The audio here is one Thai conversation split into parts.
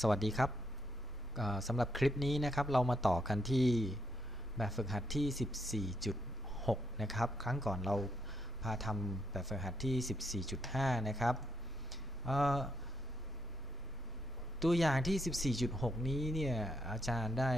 สวัสดีครับสำหรับคลิปนี้นะครับเรามาต่อกันที่แบบฝึกหัดที่ 14.6 นะครับ ครั้งก่อนเราพาทำแบบฝึกหัดที่ 14.5 นะครับตัวอย่างที่ 14.6 นี้เนี่ยอาจารย์ได้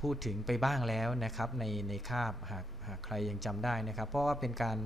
พูดถึงไปบ้างแล้วนะครับในในคาบหากหากใครยังจำได้นะครับ เพราะว่าเป็นการ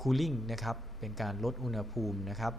คูลิ่งนะครับเป็นการลดอุณหภูมินะครับ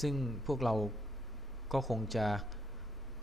ซึ่งพวกเราก็คงจะ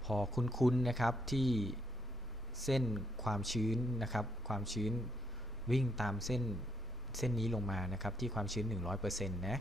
พอคุ้นๆนะครับที่เส้นความชื้นนะครับ ความชื้นวิ่งตามเส้นเส้นนี้ลงมานะครับที่ความชื้น 100%นะ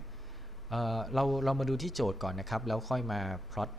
เเราเรามาดูที่โจทย์ก่อนนะครับ แล้วค่อยมา plot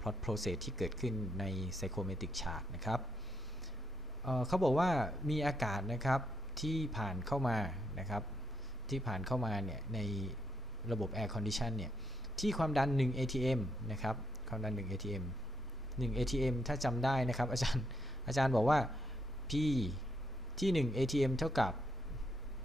plot process ที่เกิดขึ้นใน psychometric chart นะครับเเขาบอกว่ามีอากาศนะครับที่ผ่านเข้ามานะครับ ที่ผ่านเข้ามาเนี่ยในระบบ air condition เนี่ย ที่ความดัน 1 ATM นะครับ ความดัน 1 ATM 1 ATM ถ้าจำได้นะครับอาจารย์อาจารย์บอกว่า P ที่ 1 ATM เท่ากับ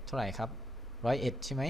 เท่าไหร่ครับ 101 ใช่ไหม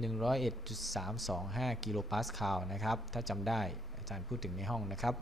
101.325 กิโลปาสคาลนะครับ ถ้าจำได้อาจารย์พูดถึงในห้องนะครับ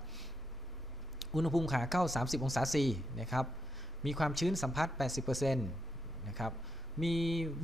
อุณหภูมิขาเข้า 30 องศา C นะครับ มีความชื้นสัมผัส 80%นะครับ มี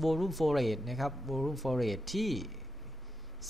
volume flow rate นะครับ volume flow rate ที่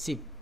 10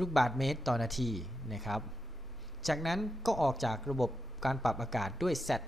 ลูกบาศก์เมตรต่อนาทีนะครับ จากนั้นก็ออกจากระบบการปรับอากาศด้วย sat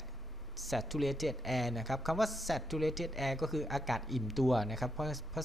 saturated air นะครับคำว่า saturated air ก็คืออากาศอิ่มตัวนะครับ เพราะเพราะ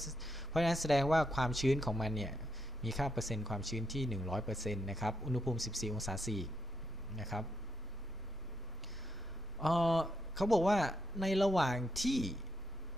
เพราะฉะนั้นแสดงว่าความชื้นของมันเนี่ย มีค่าเปอร์เซ็นต์ความชื้นที่ 100%นะครับ อุณหภูมิ 14 องศาเซนะครับ เขาบอกว่าในระหว่างที่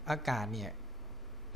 อากาศเนี่ย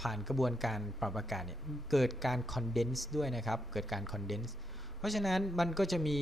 ผ่านกระบวนการปรับอากาศเนี่ยเกิดการ condense ด้วยนะครับ เกิดการ condense เพราะฉะนั้นมันก็จะมี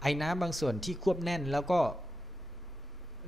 ไอ้น้ำบางส่วนที่ควบแน่นแล้วก็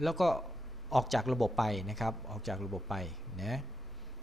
แล้วก็ออกจากระบบไปนะครับ ออกจากระบบไปนะ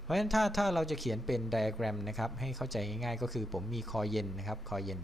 เพราะฉะนั้นถ้าถ้าเราจะเขียนเป็นไดอะแกรมนะครับ ให้เข้าใจง่ายๆ ก็คือผมมีคอเย็นนะครับ คอเย็น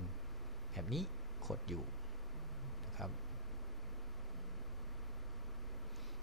แบบนี้ขดอยู่นะครับ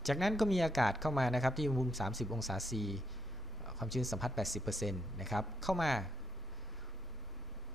จากนั้นก็มีอากาศเข้ามานะครับที่อุณหภูมิ 30 องศาซี ความชื้นสัมผัส 80%นะครับเข้ามา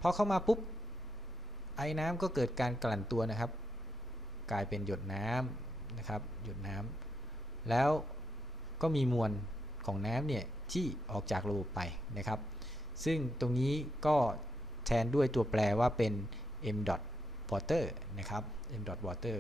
พอเข้ามาปุ๊บไอ้น้ำก็เกิดการกลั่นตัวนะครับ กลายเป็นหยดน้ำนะครับหยดน้ำแล้วก็มีมวลของน้ำเนี่ยที่ออกจากระบบไปนะครับ ซึ่งตรงนี้ก็แทนด้วยตัวแปรว่าเป็น m dot water นะครับ m dot water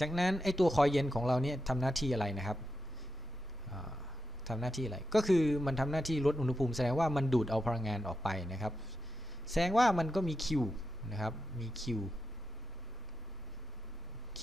จากนั้นไอตัวคอยเย็นของเราเนี่ยทำหน้าที่อะไรนะครับ ทำหน้าที่อะไร ก็คือมันทำหน้าที่ลดอุณหภูมิแสดงว่ามันดูดเอาพลังงานออกไปนะครับ แสดงว่ามันก็มี Q นะครับ มี Q Q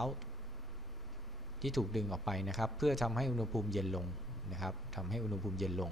out ที่ถูกดึงออกไปนะครับ เพื่อทำให้อุณหภูมิเย็นลงนะครับทำให้อุณหภูมิเย็นลง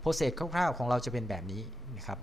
process คร่าวๆของเราจะเป็นแบบนี้นะครับ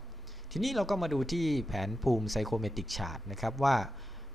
ทีนี้เราก็มาดูที่แผนภูมิ psychrometric chart นะครับว่า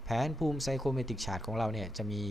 แผนภูมิ psychrometric chart ของเราเนี่ยจะมี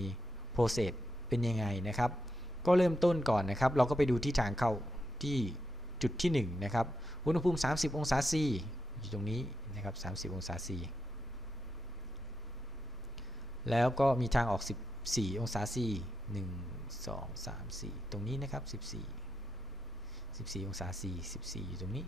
process เป็นยังไงนะครับ ก็เริ่มต้นก่อนนะครับ เราก็ไปดูที่ทางเข้าที่จุดที่1นะครับ อุณหภูมิ 30 องศาซีอยู่ตรงนี้นะครับ 30 องศาซีแล้วก็มีทางออก 14 องศาซี1 2 3 4 ตรงนี้นะครับ 14 14 องศาซี14 อยู่ตรงนี้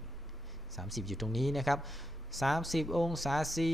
30 อยู่ตรงนี้นะครับ 30 องศาซี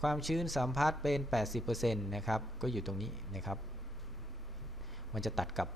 ความชื้นสัมพัทธ์เป็น 80%นะครับ ก็อยู่ตรงนี้นะครับ มันจะตัดกับ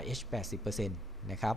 RH 80%นะครับ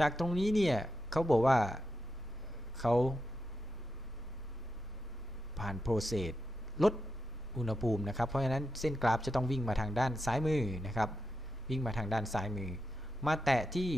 จากตรงนี้เนี่ยเขาบอกว่าเขาผ่านโปรเซสลดอุณหภูมินะครับ เพราะฉะนั้นเส้นกราฟจะต้องวิ่งมาทางด้านซ้ายมือนะครับ วิ่งมาทางด้านซ้ายมือ มาแตะที่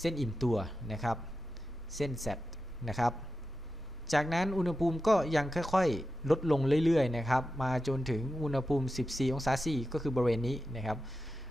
เส้นอิ่มตัวนะครับ เส้นเซตนะครับ จากนั้นอุณหภูมิก็ยังค่อยๆ ลดลงเรื่อยๆนะครับมาจนถึงอุณหภูมิ 14 องศาซีก็คือบริเวณนี้นะครับ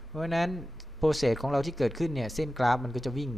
เพราะฉะนั้นโปรเซสของเราที่เกิดขึ้นเนี่ยเส้นกราฟมันก็จะวิ่ง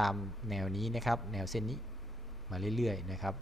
ตามแนวนี้นะครับ แนวเส้นนี้มาเรื่อยๆนะครับ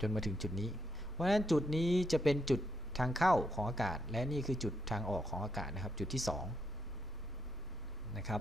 จนมาถึงจุดนี้ เพราะฉะนั้นจุดนี้จะเป็นจุดทางเข้าของอากาศ และนี่คือจุดทางออกของอากาศนะครับ จุดที่2นะครับ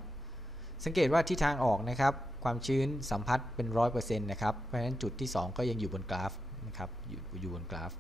สังเกตว่าที่ทางออกนะครับ ความชื้นสัมพัทธ์เป็นร้อยเปอร์เซ็นต์นะครับ เพราะฉะนั้นจุดที่ 2 ก็ยังอยู่บนกราฟนะครับอยู่อยู่บนกราฟ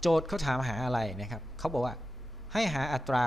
โจทย์เขาถามหาอะไรนะครับเขาบอกว่าให้หาอัตรา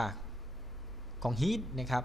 ของฮีทนะครับ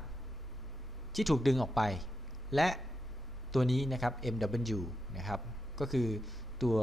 ที่ถูกดึงออกไป และตัวนี้นะครับ MW นะครับก็คือตัว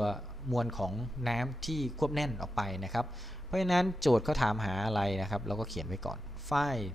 มวลของน้ำที่ควบแน่นออกไปนะครับ เพราะฉะนั้นโจทย์เขาถามหาอะไรนะครับ เราก็เขียนไว้ก่อนไฟล์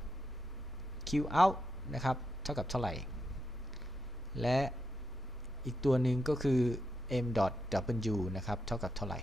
q out นะครับ ท่ากับเท่าไหร่ และอีกตัวหนึ่งก็คือ m.w นะครับเท่ากับเท่าไหร่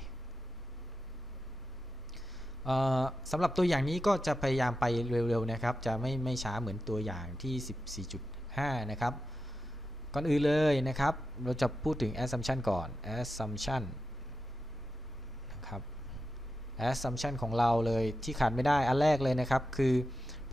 สำหรับตัวอย่างนี้ก็จะพยายามไปเร็วๆนะครับ จะไม่ไม่ช้าเหมือนตัวอย่างที่ 14.5 นะครับ ก่อนอื่นเลยนะครับ เราจะพูดถึง assumption ก่อน assumption นะครับ assumption ของเราเลยที่ขาดไม่ได้อันแรกเลยนะครับคือ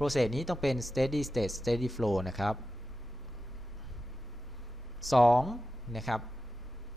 process นี้ต้องเป็น steady state steady flow นะครับ 2. นะครับ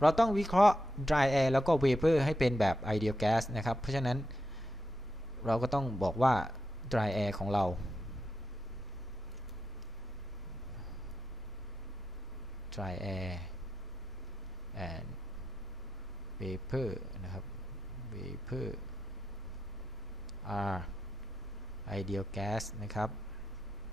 เราต้องวิเคราะห์ dry air แล้วก็ vapor ให้เป็นแบบ ideal gas นะครับ เพราะฉะนั้นเราก็ต้องบอกว่า dry air ของเรา dry air and vapor นะครับ vapor are ideal gas นะครับ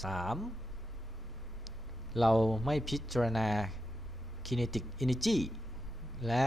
3. เราไม่พิจารณา kinetic energy และ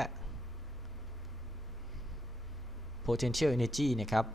potential energy นะครับ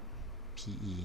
PE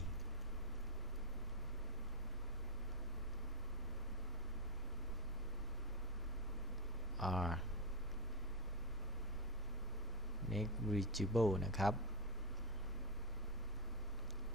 are negligible นะครับ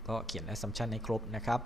ก็เขียน assumption ให้ครบนะครับ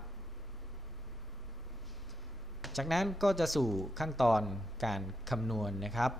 จากนั้นก็จะสู่ขั้นตอนการคำนวณนะครับ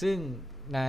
ซึ่งใน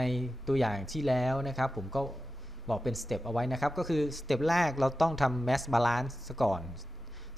ตัวอย่างที่แล้วนะครับ ผมก็บอกเป็น step เอาไว้นะครับ ก็คือ step แรกเราต้องทำ mass balance ซะก่อน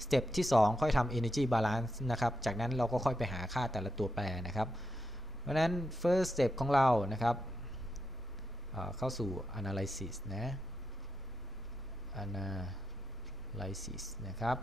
step ที่ 2 ค่อยทำ energy balance นะครับ จากนั้นเราก็ค่อยไปหาค่าแต่ละตัวแปรนะครับ เพราะนั้น first step ของเรานะครับเข้าสู่ analysis นะ analysis นะครับ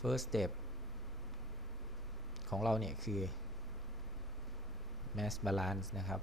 first step ของเราเนี่ยคือ mass balance นะครับ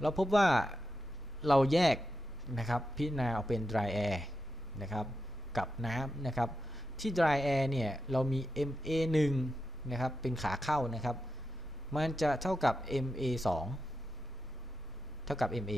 เราพบว่าเราแยกนะครับพิจารณาออกเป็น dry air นะครับกับน้ำนะครับ ที่ dry air เนี่ยเรามี MA1 นะครับเป็นขาเข้านะครับ มันจะเท่ากับ MA 2 เท่ากับ MA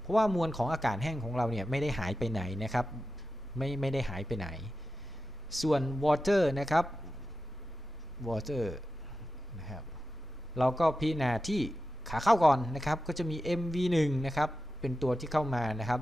เพราะว่ามวลของอากาศแห้งของเราเนี่ยไม่ได้หายไปไหนนะครับไม่ไม่ได้หายไปไหน ส่วน water นะครับ water นะครับเราก็พิจารณาที่ขาเข้าก่อนนะครับ ก็จะมี MV1 นะครับเป็นตัวที่เข้ามานะครับ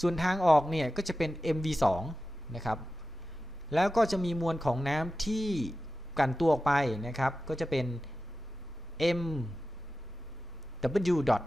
ส่วนทางออกเนี่ยก็จะเป็น MV2 นะครับแล้วก็จะมีมวลของน้ำที่กันตัวออกไปนะครับ ก็จะเป็น M W dot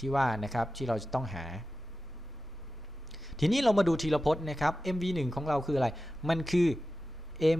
ที่ว่านะครับที่เราจะต้องหา ทีนี้เรามาดูทีละพจน์นะครับ MV1 ของเราคืออะไร มันคือ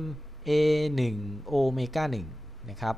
MA1 โอเมก้า1นะครับ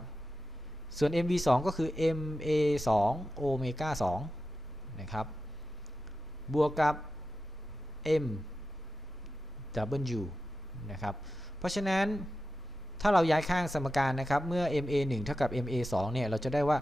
ส่วน MV2 ก็คือ MA2 โอเมก้า2นะครับบวกกับ MW นะครับเพราะฉะนั้นถ้าเราย้ายข้างสมการนะครับ เมื่อ MA1 เท่ากับ MA2 เนี่ย เราจะได้ว่า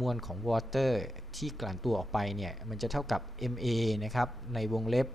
มวลของ water ที่กลั่นตัวออกไปเนี่ยมันจะเท่ากับ MA นะครับในวงเล็บ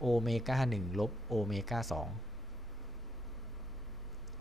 โอเมก้า1ลบโอเมก้า2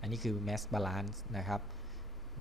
อันนี้คือ mass balance นะครับ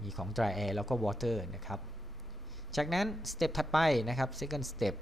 มีของ dry air แล้วก็ water นะครับ จากนั้นสเต็ปถัดไปนะครับ second step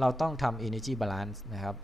เราต้องทำ energy balance นะครับ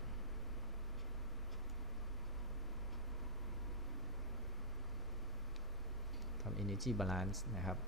ทำ energy balance นะครับ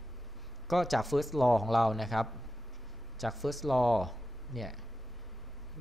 ก็จาก first law ของเรานะครับ จาก first law เนี่ย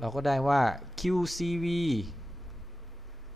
เราก็ได้ว่า QCV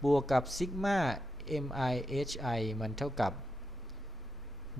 บวกกับ sigma MIHI มันเท่ากับ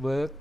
work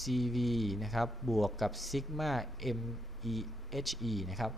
CV นะครับ บวกกับ sigma MEHE นะครับ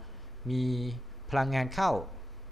มีพลังงานเข้า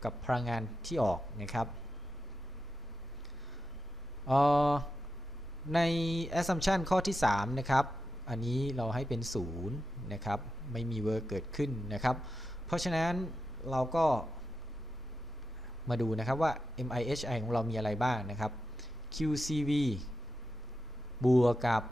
กับพลังงานที่ออกนะครับ ใน assumption ข้อที่ 3 นะครับ อันนี้เราให้เป็น 0 นะครับ ไม่มี work เกิดขึ้นนะครับ เพราะฉะนั้นเราก็มาดูนะครับว่า MIHI ของเรามีอะไรบ้างนะครับ QCV บวกกับ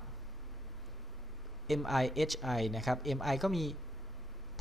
MIHI นะครับ MI ก็มี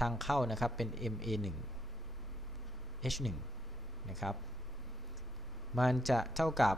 ทางเข้านะครับเป็น MA1 H1 นะครับ มันจะเท่ากับ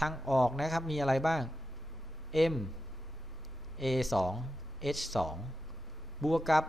ทางออกนะครับมีอะไรบ้าง M A2 H2 บวกกับ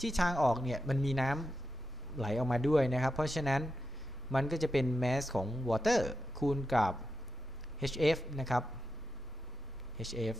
ที่ทางออกเนี่ยมันมีน้ำไหลออกมาด้วยนะครับ เพราะฉะนั้นมันก็จะเป็น mass ของ water คูณกับ HF นะครับ HF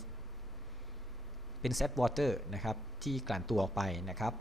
เป็น set water นะครับ ที่กลั่นตัวออกไปนะครับ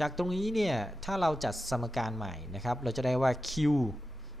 จากตรงนี้เนี่ย ถ้าเราจัดสมการใหม่นะครับ เราจะได้ว่า Q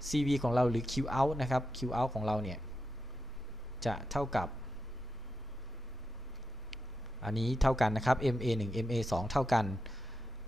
CV ของเราหรือ Q out นะครับ Q out ของเราเนี่ย จะเท่ากับ อันนี้เท่ากันนะครับ MA 1 MA 2 เท่ากัน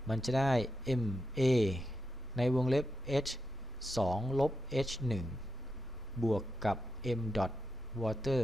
มันจะได้ MA ในวงเล็บ H 2 ลบ H 1บวกกับ M dot water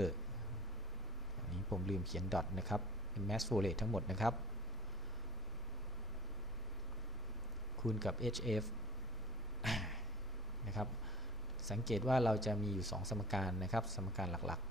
อันนี้ผมลืมเขียน dot นะครับ mass flow rate ทั้งหมดนะครับ คูณกับ HF นะครับ สังเกตว่าเราจะมีอยู่ 2 สมการนะครับ สมการหลัก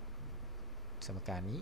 สมการนี้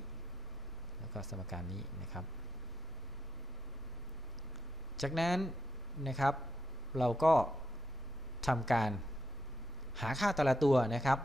แล้วก็สมการนี้นะครับ จากนั้นนะครับ เราก็ทำการหาค่าแต่ละตัวนะครับ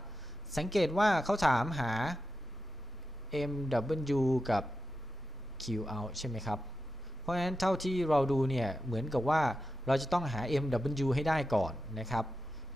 สังเกตว่าเขาถามหา MW กับ Q out ใช่ไหมครับ เพราะฉะนั้นเท่าที่เราดูเนี่ยเหมือนกับว่าเราจะต้องหา MW ให้ได้ก่อนนะครับ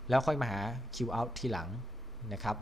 แล้วค่อยมาหา Q out ทีหลังนะครับ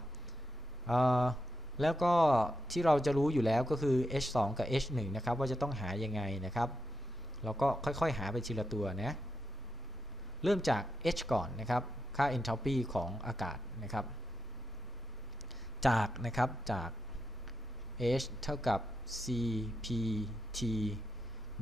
แล้วก็ที่เราจะรู้อยู่แล้วก็คือ H2 กับ H1 นะครับว่าจะต้องหายังไงนะครับ เราก็ค่อยๆหาไปทีละตัวนะเริ่มจาก H ก่อนนะครับ ค่า enthalpy ของอากาศนะครับ จากนะครับจาก H เท่ากับ CPT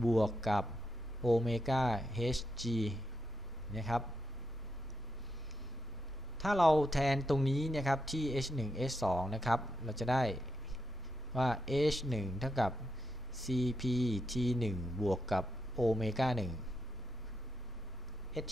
บวกกับโอเมก้า Hg นะครับ ถ้าเราแทนตรงนี้นะครับที่ H1 H2 นะครับ เราจะได้ว่า H1 เท่ากับ CPT1 บวกกับโอเมก้า1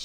H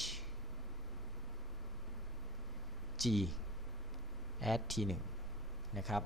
G add T1 นะครับ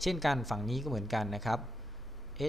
เช่นกันฝั่งนี้ก็เหมือนกันนะครับ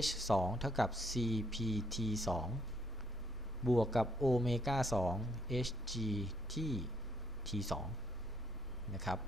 H 2เท่ากับ CPT 2บวกกับโอเมก้า2 HG T 2 นะครับ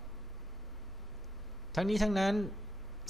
ทั้งนี้ทั้งนั้น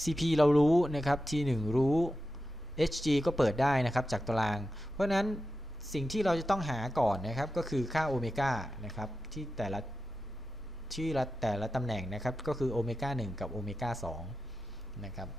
CP เรารู้นะครับ T 1 รู้ HG ก็เปิดได้นะครับจากตาราง เพราะนั้นสิ่งที่เราจะต้องหาก่อนนะครับก็คือค่าโอเมก้านะครับที่แต่ละที่ละแต่ละตำแหน่งนะครับก็คือโอเมก้า1กับโอเมก้า2นะครับ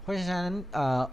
เพราะฉะนั้น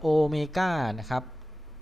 โอเมก้านะครับ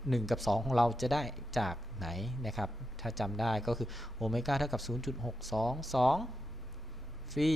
1 กับ 2 ของเราจะได้จากไหนนะครับ ถ้าจำได้ก็คือโอเมก้าเท่ากับ 0.622ฟี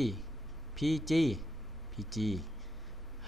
PG PG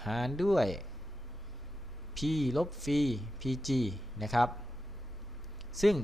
หารด้วย P ลบฟี PG นะครับ ซึ่ง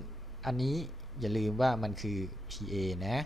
อันนี้อย่าลืมว่ามันคือ PA นะ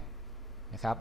นะครับ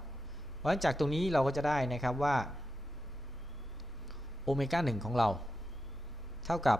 เพราะฉะนั้นจากตรงนี้เราก็จะได้นะครับว่าโอเมก้า1ของเรา เท่ากับ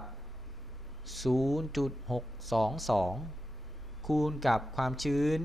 0.622 คูณกับความชื้น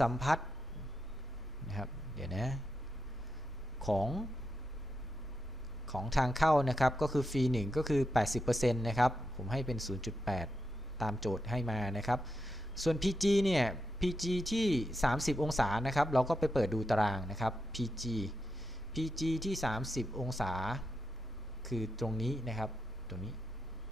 สัมพัทธ์นะครับเดี๋ยวนะของของทางเข้านะครับก็คือฟรี1ก็คือ 80%นะครับ ผมให้เป็น 0.8 ตามโจทย์ให้มานะครับ ส่วน PG เนี่ย PG ที่ 30 องศานะครับ เราก็ไปเปิดดูตารางนะครับ PG PG ที่ 30 องศา คือตรงนี้นะครับ ตรงนี้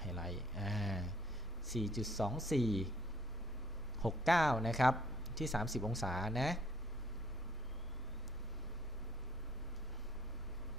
ไฮ ไลท์อ่า4.2469 นะครับ ที่ 30 องศานะ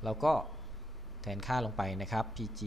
เราก็แทนค่าลงไปนะครับ PG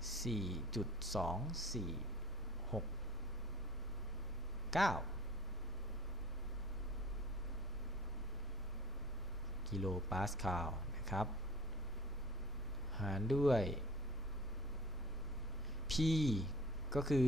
4.2469 กิโลปาสคาลนะครับ หารด้วย P ก็คือ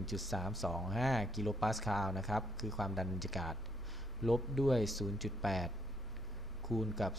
101.325 กิโลปาสคาลนะครับ คือความดันบรรยากาศ ลบด้วย 0.8 คูณกับ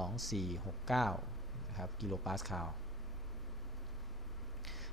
4.2469 นะครับ กิโลปาสคาล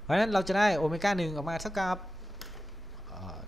เพราะฉะนั้นเราจะได้โอเมก้า 1 ออกมาเท่ากับ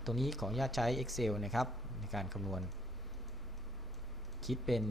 ตรงนี้ขออนุญาตใช้ Excel นะครับ ในการคำนวณ คิดเป็น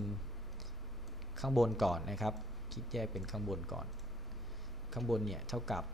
ข้างบนก่อนนะครับ คิดแยกเป็นข้างบนก่อน ข้างบนเนี่ยเท่ากับ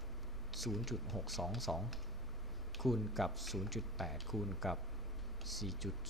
0.622 คูณกับ 0.8 คูณกับ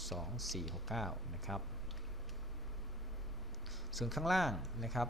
4.2469 นะครับ ส่วนข้างล่างนะครับ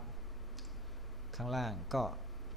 ข้างล่างก็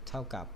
เท่ากับ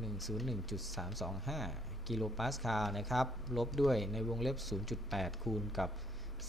101.325 กิโลปาสคาลนะครับ ลบด้วยในวงเล็บ 0.8 คูณกับ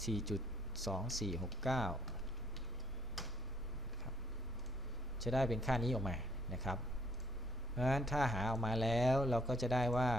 4.2469 จะได้เป็นค่านี้ออกมานะครับ เพราะฉะนั้นถ้าหาออกมาแล้วเราก็จะได้ว่า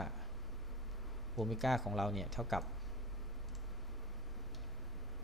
โอเมก้าของเราเนี่ยเท่ากับ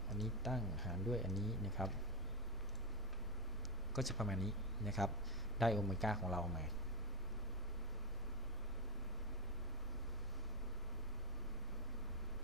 อันนี้ตั้งหารด้วยอันนี้นะครับ ก็จะประมาณนี้นะครับ ได้โอเมก้าของเรามา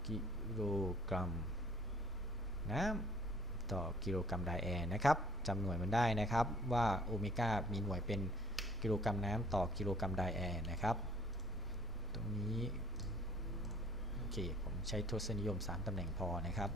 กิโลกรัมน้ำต่อกิโลกรัม dry air นะครับจำหน่วยมันได้นะครับว่าโอเมก้ามีหน่วยเป็น กิโลกรัมน้ำต่อกิโลกรัม dry air นะครับ ตรงนี้โอเคผมใช้ทศนิยม 3ตำแหน่งพอนะครับ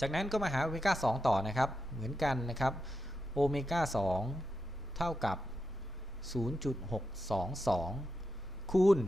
จากนั้นก็มาหาโอเมก้า2ต่อนะครับ เหมือนกันนะครับโอเมก้า2เท่ากับ 0.622 คูณ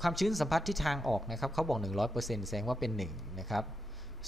ความชื้นสัมผัสที่ทางออกนะครับเขาบอก 100%แสดงว่าเป็น 1 นะครับ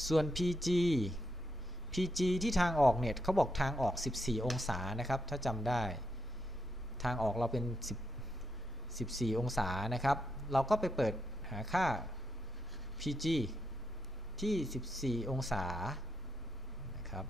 ส่วน PG PG ที่ทางออกเนี่ยเขาบอกทางออก 14 องศานะครับ ถ้าจำได้ ทางออกเราเป็น 10 14 องศานะครับ เราก็ไปเปิดหาค่า PG ที่ 14 องศานะครับ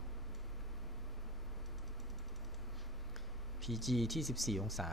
PG ที14 องศา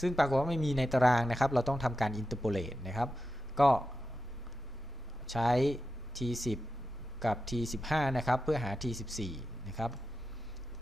ซึ่งปรากฏว่าไม่มีในตารางนะครับ เราต้องทำการ interpolate นะครับ ก็ใช้ T10 กับ T15 นะครับเพื่อหา T14 นะครับ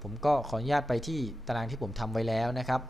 ผมก็ขออนุญาตไปที่ตารางที่ผมทำไว้แล้วนะครับ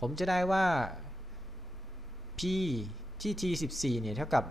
ผมจะได้ว่า P ที่ T14 เนี่ยเท่ากับ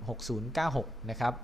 1.6096 นะครับ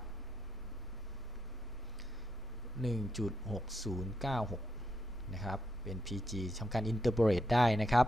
1.6096 นะครับ เป็น PG ทำการ interpolate ได้นะครับ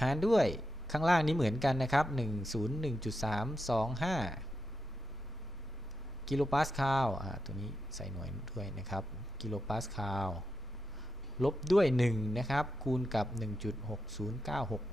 หารด้วยข้างล่างนี้เหมือนกันนะครับ 101.325 กิโลปาสคาลอ่าตัวนี้ใส่หน่วยด้วยนะครับ กิโลปาสคาลลบด้วย 1 นะครับ คูณกับ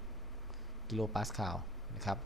1.6096 กิโลปาสคาลนะครับ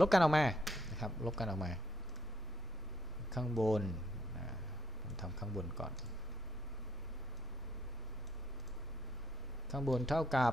ลบกันออกมานะครับ ลบกันออกมา ข้างบนผมทำข้างบนก่อน ข้างบนเท่ากับ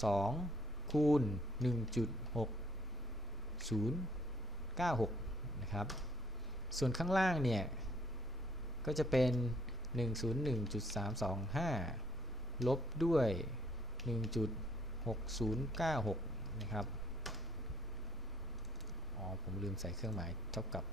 0.622 คูณ 1.6096 นะครับ ส่วนข้างล่างเนี่ย ก็จะเป็น 101.325 ลบด้วย 1.6096 นะครับ อ๋อ ผมลืมใส่เครื่องหมายเท่ากับ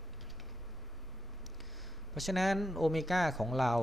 เพราะฉะนั้นโอเมก้าของเรา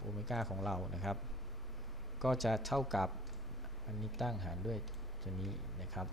โอเมก้าของเรานะครับ ก็จะเท่ากับ อันนี้ตั้งหารด้วยตัวนี้นะครับ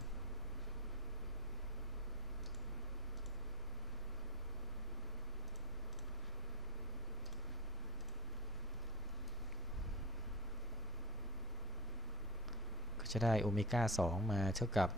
ก็จะได้โอเมก้า2มาเท่ากับ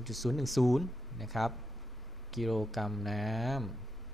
0.010 นะครับ กิโลกรัมน้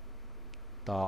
ำต่อ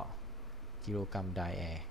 กิโลกรัมไดแอร์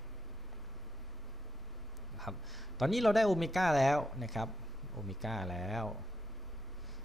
ครับตอนนี้เราได้โอเมก้าแล้วนะครับโอเมก้าแล้ว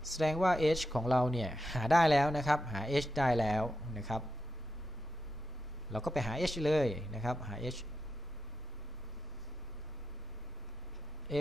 แสดงว่า h ของเราเนี่ยหาได้แล้วนะครับ หา h ได้แล้วนะครับ เราก็ไปหา h เลยนะครับหา h h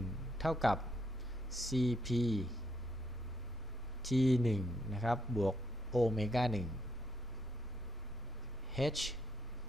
1เท่ากับ cp t 1นะครับ บวกโอเมก้า1 h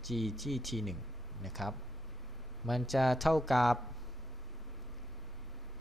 g ที่ t 1นะครับ มันจะเท่ากับ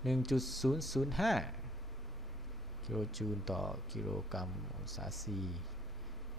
1.005 กิโลจูลต่อกิโลกรัมองศา C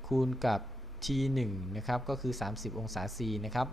คูณกับ t 1นะครับ ก็คือ 30 องศา C นะครับ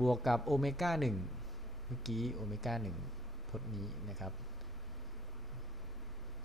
บวกกับโอเมก้า1 มื่อกี้โอเมก้า1พจน์นี้นะครับ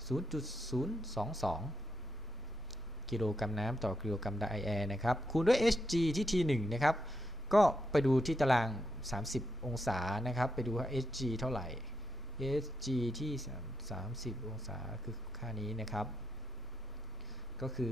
0.022 กิโลกรัมน้ำต่อกิโลกรัมไดแอร์นะครับ คูณด้วย Hg ที่ T1 นะครับ ก็ไปดูที่ตาราง 30 องศานะครับ ไปดูว่า Hg เท่าไหร่ Hg ที่ 30 องศาคือค่านี้นะครับ ก็คือ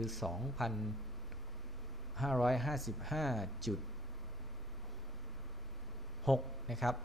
2,555.6 นะครับ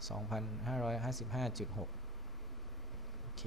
2,555.6 โอเค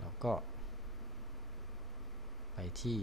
แล้วก็ ไปที่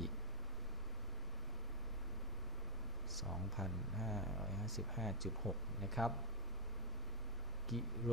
2,555.6 นะครับ กิโล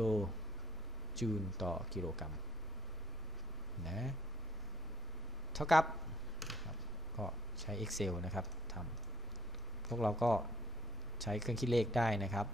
จูลต่อกิโลกรัมนะเท่ากับนะครับก็ใช้ Excel นะครับทำพวกเราก็ใช้เครื่องคิดเลขได้นะครับ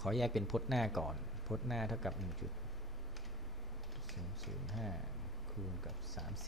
ขอแยกเป็นพจน์หน้าก่อน พจน์หน้าเท่ากับ 1.005 คูณกับ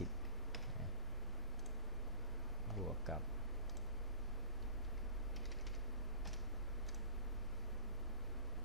30 บวกกับ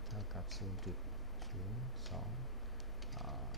เท่ากับ 0.02อ่า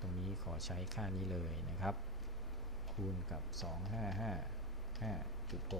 ตรงนี้ขอใช้ค่านี้เลยนะครับ คูณกับ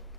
255.5.6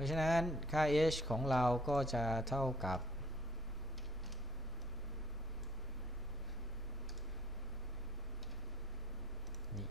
ราะฉะนั้นค่า h ของเราก็จะเท่ากับ นี่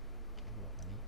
บวกอันนี้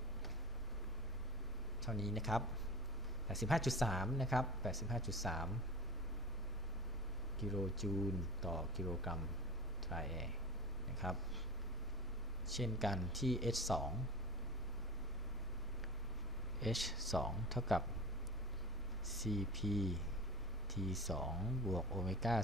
เท่านี้นะครับ 85.3 นะครับ 85.3 กิโลจูลต่อกิโลกรัมไทรแอร์นะครับ เช่นกันที่ h 2 h 2เท่ากับ cp t 2 บวกโอเมก้า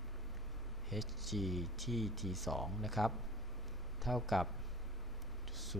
2 hg ที่ t 2 นะครับ เท่ากับ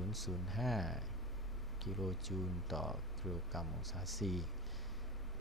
005 กิโลจูลต่อกิโลกรัมองศา C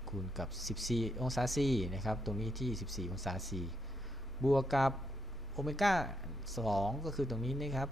คูณกับ 14 องศา C นะครับ ตรงนี้ที่ 14 องศา C บวกกับโอเมก้า2ก็คือตรงนี้นะครับ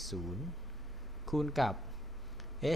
0.010 คูณกับ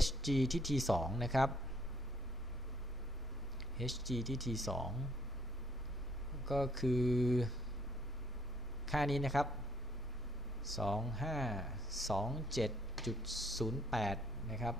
hg ที่ t 2 นะครับ hg ที่ t 2ก็คือ ค่านี้นะครับ 2527.08 นะครับ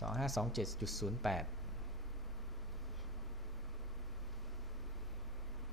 2527.08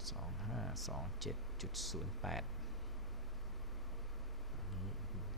2527.08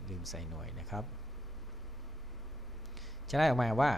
ลืมใส่หน่วยนะครับ จะได้ออกมาว่า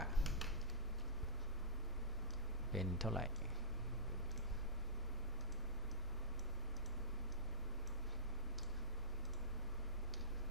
เป็นเท่าไหร่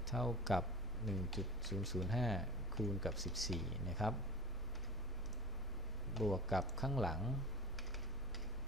เท่ากับ 1.005 คูณกับ 14 นะครับ บวกกับข้างหลัง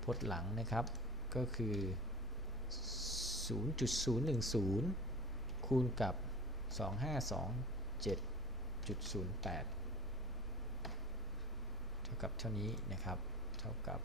พจน์หลังนะครับ ก็คือ 0.010 คูณกับ 2527.08 เท่ากับเท่านี้นะครับ เท่ากับ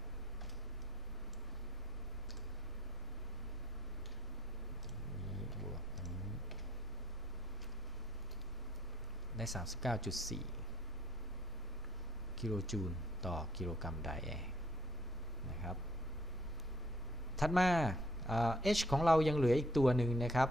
นี้บวกอันนี้ได้ 39.4 กิโลจูลต่อกิโลกรัมไดแอร์นะครับ ถัดมาเอ่อ h ของเรายังเหลืออีกตัวหนึ่งนะครับ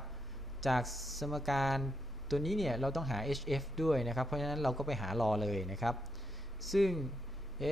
จากสมการตัวนี้เนี่ยเราต้องหา hf ด้วยนะครับ เพราะฉะนั้นเราก็ไปหารอเลยนะครับ ซึ่ง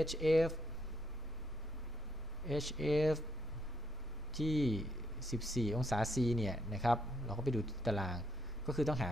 hf hf ที่ 14 องศา C เนี่ยนะครับ เราก็ไปดูตาราง ก็คือต้องหา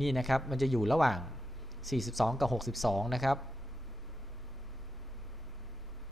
นี่นะครับ มันจะอยู่ระหว่าง 42 กับ 62 นะครับ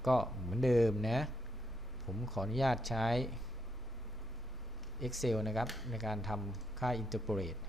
ก็เหมือนเดิมนะ ผมขออนุญาตใช้ Excel นะครับ ในการทำค่า interpolate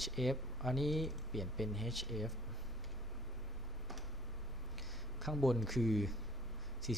HF อันนี้เปลี่ยนเป็น HF ข้างบนคือ 42.022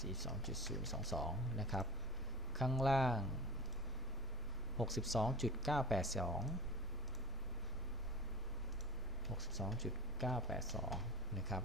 42.022 นะครับ ข้างล่าง 62.982 62.982 นะครับ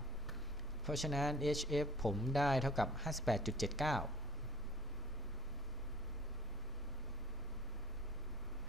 เพราะฉะนั้น HF ผมได้เท่ากับ 58.79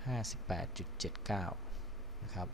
58.79 นะครับ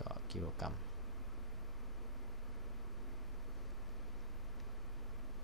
ต่อกิโลกรัม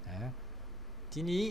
นะ ทีนี้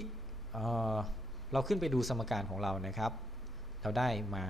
เราขึ้นไปดูสมการของเรานะครับ เราได้มา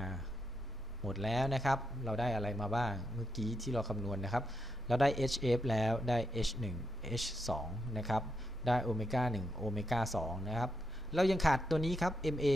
หมดแล้วนะครับ เราได้อะไรมาบ้างเมื่อกี้ที่เราคำนวณนะครับ เราได้ HF แล้วได้ H1 H2 นะครับ ได้โอเมก้า1โอเมก้า2นะครับ เรายังขาดตัวนี้ครับ MA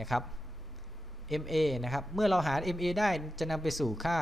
นะครับ MA นะครับ เมื่อเราหา MA ได้จะนำไปสู่ค่า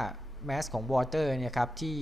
mass ของ water เนี่ยครับที่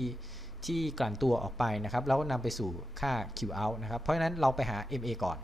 ที่กลั่นตัวออกไปนะครับ แล้วก็นำไปสู่ค่า Q out นะครับ เพราะฉะนั้นเราไปหา MA ก่อน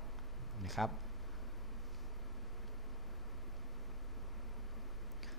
นะครับ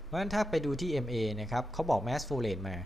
เพราะฉะนั้นถ้าไปดูที่ MA นะครับเขาบอก mass flow rate มา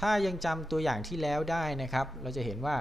ถ้ายังจำตัวอย่างที่แล้วได้นะครับ เราจะเห็นว่า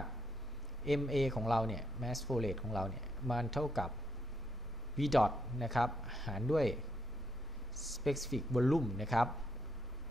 MA ของเราเนี่ย mass flow rate ของเราเนี่ยมันเท่ากับ v dot นะครับ หารด้วย specific volume นะครับ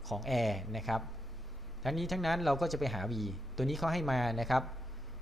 ของ air นะครับ ทั้งนี้ทั้งนั้นเราก็จะไปหา v ตัวนี้เขาให้มานะครับ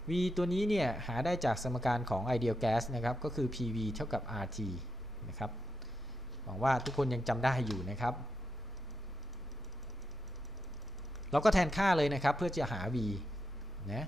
v ตัวนี้เนี่ยหาได้จากสมการของ ideal gas นะครับก็คือ pv เท่ากับ rt นะครับหวังว่าทุกคนยังจำได้อยู่นะครับ เราก็แทนค่าเลยนะครับเพื่อจะหา v นะ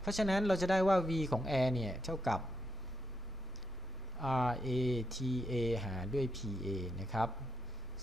เพราะฉะนั้นเราจะได้ว่า v ของ air เนี่ยเท่ากับ RATA หารด้วย PA นะครับ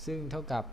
ซึ่งเท่ากับ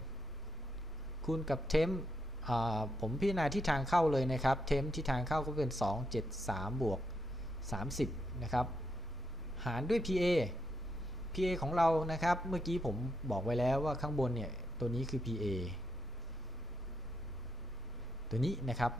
0.287 คูณกับเทม ผมพิจารณาที่ทางเข้าเลยนะครับ เทมที่ทางเข้าก็เป็น 273 บวก 30 นะครับ หารด้วย PA PA ของเรานะครับ เมื่อกี้ผมบอกไว้แล้วว่าข้างบนเนี่ย ตัวนี้คือ PA ตัวนี้นะครับ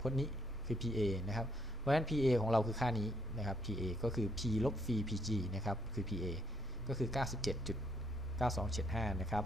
พจน์นี้คือ PA นะครับ เพราะฉะนั้น PA ของเราคือค่านี้นะครับ PA ก็คือ P ลบ phi PG นะครับ คือ PA ก็คือ 97.9275 นะครับ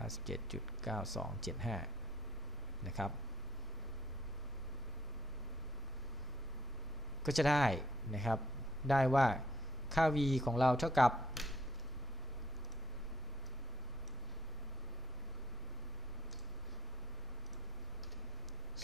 97.9275 นะครับ ก็จะได้นะครับ ได้ว่าค่า v ของเราเท่ากับ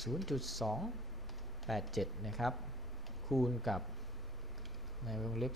0.287 นะครับ คูณกับในวงเล็บ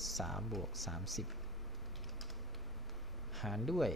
273 บวก 30 หารด้วย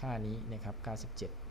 ค่านี้นะครับ 97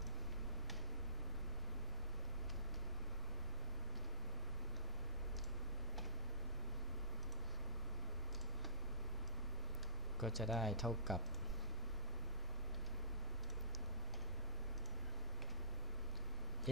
ก็จะได้เท่ากับ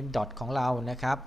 m dot ของเรานะครับ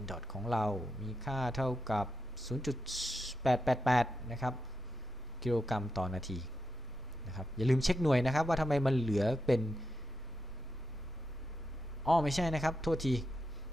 m dot ของเรามีค่าเท่ากับ 0.888 นะครับ กิโลกรัมต่อนาที นะครับอย่าลืมเช็คหน่วยนะครับ ว่าทำไมมันเหลือเป็นอ้อไม่ใช่นะครับ โทษที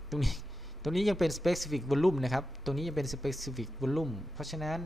ตรงนี้ ตรงนี้ยังเป็น specific volume นะครับ ตรงนี้ยังเป็น specific volume เพราะฉะนั้น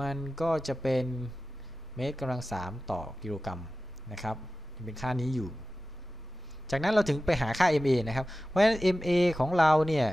มันก็จะเป็นเมตรกำลัง 3 ต่อกิโลกรัมนะครับยังเป็นค่านี้อยู่ จากนั้นเราถึงไปหาค่า MA นะครับ เพราะฉะนั้น MA ของเราเนี่ย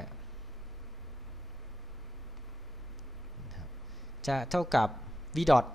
จะเท่ากับ v dot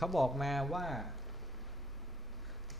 เขาบอกมาว่า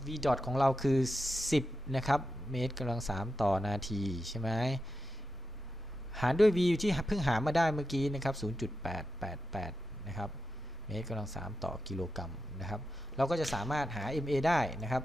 v dot ของเราคือ 10 นะครับ เมตรกำลัง 3 ต่อนาทีใช่ไหมหารด้วย v ที่เพิ่งหามาได้เมื่อกี้นะครับ 0.888 นะครับ เมตรกำลัง 3 ต่อกิโลกรัมนะครับ เราก็จะสามารถหา MA ได้นะครับ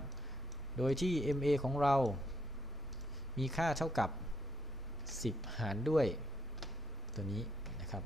โดยที่ MA ของเรามีค่าเท่ากับ 10 หารด้วยตัวนี้นะครับ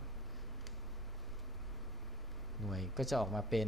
หน่วยก็จะออกมาเป็น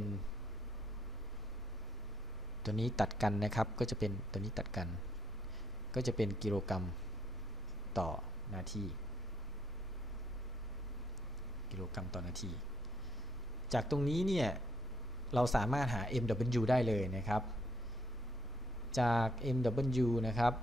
ตัวนี้ตัดกันนะครับ ก็จะเป็นตัวนี้ตัดกัน ก็จะเป็นกิโลกรัมต่อนาที กิโลกรัมต่อนาที จากตรงนี้เนี่ยเราสามารถหา MW ได้เลยนะครับ จาก MW นะครับ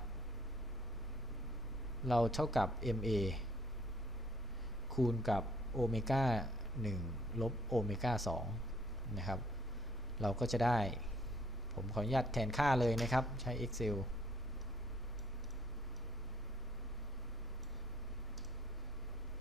เราเท่ากับ MA คูณกับโอเมก้า 1 ลบโอเมก้า2นะครับ เราก็จะได้ ผมขออนุญาตแทนค่าเลยนะครับ ใช้ Excel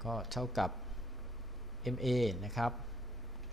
ก็เท่ากับ MA นะครับ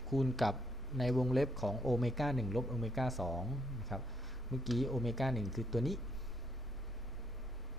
คูณกับในวงเล็บของโอเมก้า1ลบโอเมก้า2นะครับ เมื่อกี้โอเมก้า1คือตัวนี้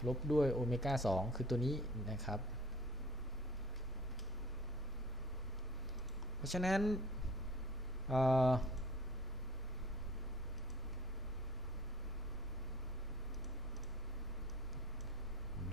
ลบด้วยโอเมก้า2คือตัวนี้นะครับ เพราะฉะนั้น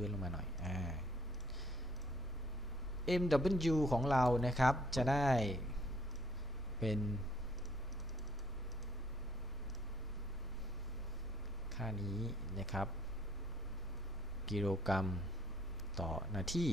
ลื่อนลงมาหน่อยอ่า MW ของเรานะครับ จะได้เป็นค่านี้นะครับ กิโลกรัมต่อนาที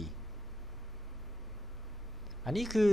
อันนี้คือ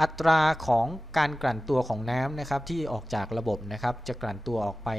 อัตราของการกลั่นตัวของน้ำนะครับที่ออกจากระบบนะครับจะกลั่นตัวออกไป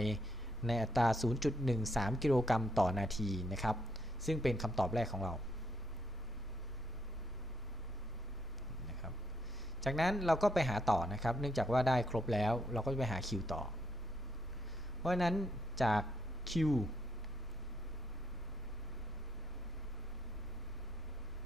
ในอัตรา 0.13 กิโลกรัมต่อนาทีนะครับ ซึ่งเป็นคำตอบแรกของเรานะครับจากนั้นเราก็ไปหาต่อนะครับ เนื่องจากว่าได้ครบแล้วเราก็จะไปหา Q ต่อ เพราะนั้นจาก Q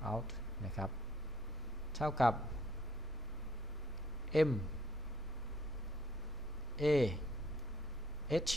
out นะครับ เท่ากับ M A H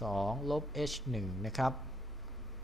2ลบ H 1นะครับ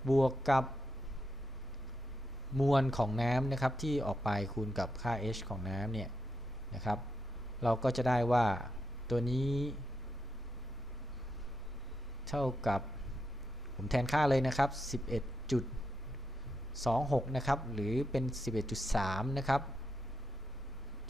บวกกับ มวลของน้ำนะครับที่ออกไปคูณกับค่า H ของน้ำเนี่ยนะครับ เราก็จะได้ว่าตัวนี้ เท่ากับ ผมแทนค่าเลยนะครับ 11.26 นะครับ หรือเป็น 11.3 นะครับ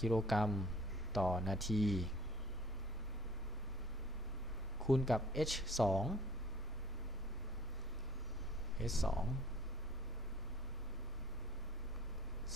กิโลกรัมต่อนาที คูณกับ h 2 h 2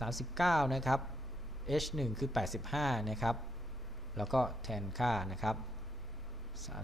39 นะครับ h 1คือ 85 นะครับ แล้วก็แทนค่านะครับ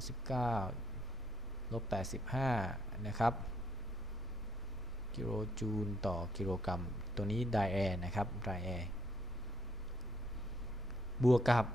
39 ลบ 85 นะครับ กิโลจูลต่อกิโลกรัม ตัวนี้ไดแอร์นะครับไดแอร์บวกกับ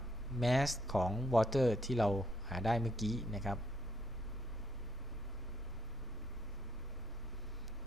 mass ของ water ที่เราหาได้เมื่อกี้นะครับ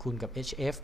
คูณกับ HF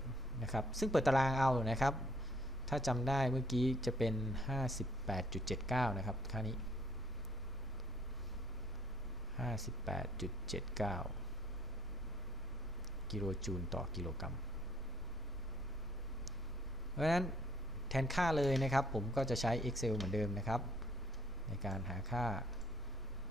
นะครับ ซึ่งเปิดตารางเอานะครับ ถ้าจำได้เมื่อกี้จะเป็น 58.79 นะครับ ค่านี้ 58.79 กิโลจูลต่อกิโลกรัม เพราะฉะนั้นแทนค่าเลยนะครับ ผมก็จะใช้ Excel เหมือนเดิมนะครับ ในการหาค่า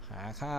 หาค่า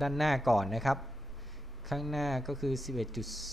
ด้านหน้าก่อนนะครับ ข้างหน้าก็คือ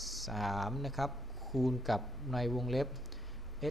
11.3 นะครับ คูณกับในวงเล็บ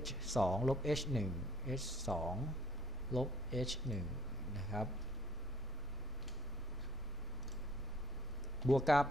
h 2ลบ h 1 h 2ลบ h 1นะครับ บวกกับ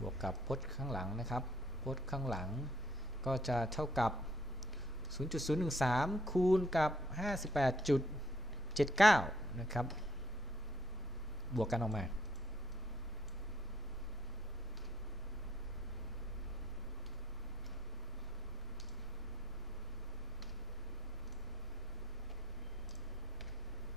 บวกกับพจน์ข้างหลังนะครับ พจน์ข้างหลัง ก็จะเท่ากับ 0.013 คูณกับ 58.79 นะครับ บวกกันออกมา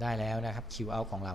ได้แล้วนะครับ QR ของเรา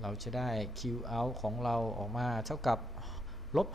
เรา จะได้ Q out ของเราออกมาเท่ากับลบ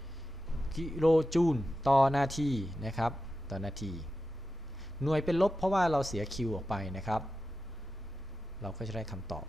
508 กิโลจูลต่อนาทีนะครับ ต่อนาที หน่วยเป็นลบเพราะว่าเราเสีย Q ออกไปนะครับ เราก็จะได้คำตอบ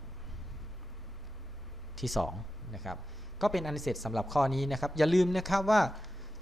ที่2นะครับ ก็เป็นอันเสร็จสำหรับข้อนี้นะครับ อย่าลืมนะครับว่า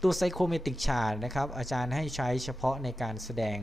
ตัว psychrometric chart นะครับ อาจารย์ให้ใช้เฉพาะในการแสดง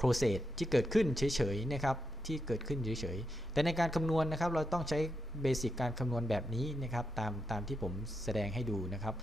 process ที่เกิดขึ้นเฉยๆนะครับ ที่เกิดขึ้นเฉยๆ แต่ในการคำนวณนะครับ เราต้องใช้เบสิกการคำนวณแบบนี้นะครับ ตามตามที่ผมแสดงให้ดูนะครับ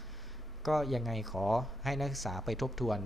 ก็ยังไงขอให้นักศึกษาไปทบทวน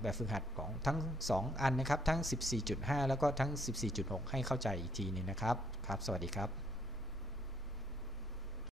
แบบฝึกหัดของทั้ง 2 อันนะครับ ทั้ง 14.5 แล้วก็ทั้ง 14.6 ให้เข้าใจอีกทีนึงนะครับ ครับ สวัสดีครับ